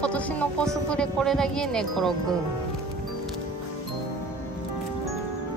今年のコスプレこれだけねコロくん。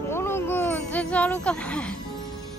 コロくん全然歩かない。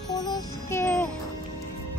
コロスケ。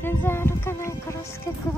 全然歩かないコロスケくん。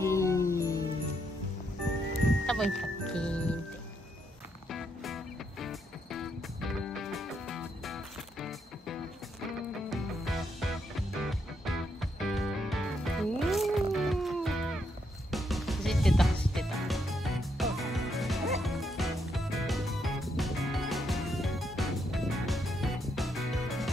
うん。多分100均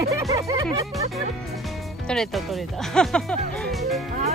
取れた取れた。あ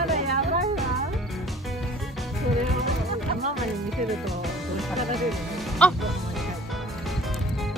らやばいわそれをママに見せると叱られるあ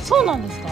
そうなんですか？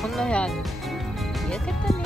こんなやよかったね